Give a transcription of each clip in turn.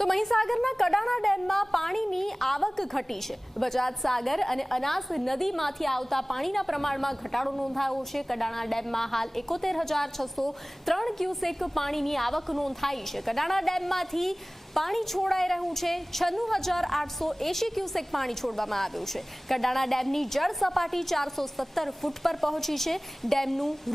તો મહીસાગરના કડાણા ડેમમાં પાણીની આવક ઘટી છે. બજાજ સાગર અને અનાસ નદીમાંથી આવતા પાણીના પ્રમાણમાં ઘટાડો નોંધાયો છે. કડાણા ડેમમાં હાલ એકોતેર હજાર છસો ત્રણ ક્યુસેક પાણીની આવક નોંધાઈ છે. કડાણા ડેમમાંથી પાણી છોડાઈ રહ્યું છે. છન્નું હજાર આઠસો એંશી ક્યુસેક પાણી છોડવામાં આવ્યું છે. કડાણા ડેમની જળ સપાટી ચારસો સત્તર ફૂટ પર પહોંચી છે. ડેમનું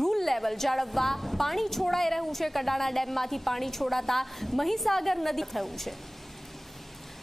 રૂલ લેવલ જાળવવા પાણી છોડાઈ રહ્યું છે. કડાણા ડેમમાંથી પાણી છોડાતા મહીસાગર નદી થયું છે.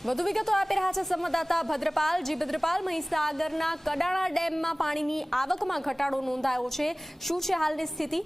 વધુ વિગતો આપી રહ્યા છે સંવાદદાતા ભદ્રપાલ. જી ભદ્રપાલ, મહીસાગરના કડાણા ડેમમાં પાણીની આવકમાં ઘટાડો નોંધાયો છે. શું છે હાલની સ્થિતિ?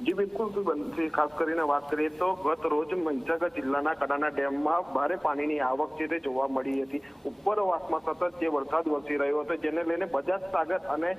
જી, બિલકુલ. બનશે ખાસ કરીને વાત કરીએ તો ગત રોજ મહીસાગર જિલ્લાના કડાના ડેમમાં ભારે પાણીની આવક છે તે જોવા મળી હતી. ઉપરવાસમાં સતત જે વરસાદ વરસી રહ્યો હતો, જેને લઈને બજાજ સાગર અને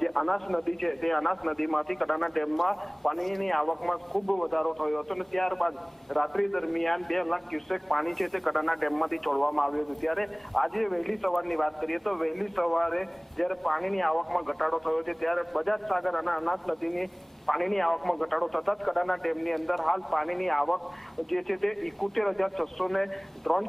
જે અનાસ નદી છે, તે અનાસ નદીમાંથી કડાના ડેમમાં પાણીની આવકમાં ખૂબ વધારો થયો હતો અને ત્યારબાદ રાત્રિ દરમિયાન બે લાખ ક્યુસેક પાણી છે તે કડાના ડેમમાંથી છોડવામાં આવ્યું હતું. ત્યારે આજે વહેલી સવારની વાત કરીએ તો વહેલી સવારે જ્યારે પાણીની આવકમાં ઘટાડો થયો છે, ત્યારે બજાજ સાગર અને અનાસ નદીની પાણીની આવકમાં ઘટાડો થતા જ કડાના ડેમની અંદર હાલ પાણીની આવક જે છે તે ઇકોતેર હજાર છસો ને ત્રણ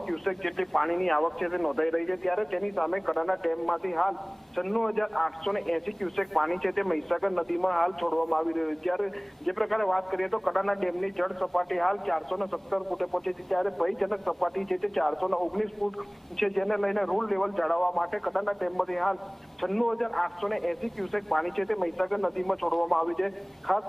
ક્યુસેક જેટલી પાણીની આવક છે તે નોંધાઈ રહી છે. ત્યારે તેની સામે કડાના ડેમમાંથી હાલ છન્નું હજાર આઠસો ને એસી ક્યુસેક પાણી છે તે મહીસાગર નદીમાં હાલ છોડવામાં આવી રહ્યું છે. જ્યારે જે પ્રકારે વાત કરીએ તો કડાના ડેમની જળ સપાટી હાલ ચારસો ને સત્તર ફૂટે પહોંચી છે. ત્યારે ભયજનક સપાટી છે તે ચારસો ને ઓગણીસ ફૂટ છે, જેને લઈને રૂલ લેવલ જાળવવા માટે કડાના ડેમમાંથી હાલ છન્નું હજાર આઠસો ને એસી ક્યુસેક પાણી છે તે મહીસાગર નદીમાં છોડવામાં આવ્યું છે. ખાસ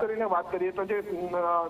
કરીને વાત કરીએ તો જે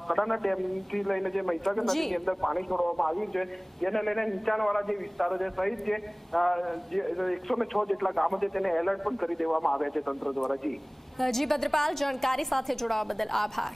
કડાના ડેમથી લઈને જે મહીસાગર. નદીની અંદર પાણી છોડવામાં આવ્યું છે જેને લઈને નીચાણવાળા જે વિસ્તારો છે સહિત જે જે એકસો ને છ જેટલા ગામો છે તેને એલર્ટ પણ કરી દેવામાં આવ્યા છે તંત્ર દ્વારા જી. જી ભદ્રપાલ જાણકારી સાથે જોડાવા બદલ આભાર.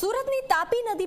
સુરતની તાપી નદી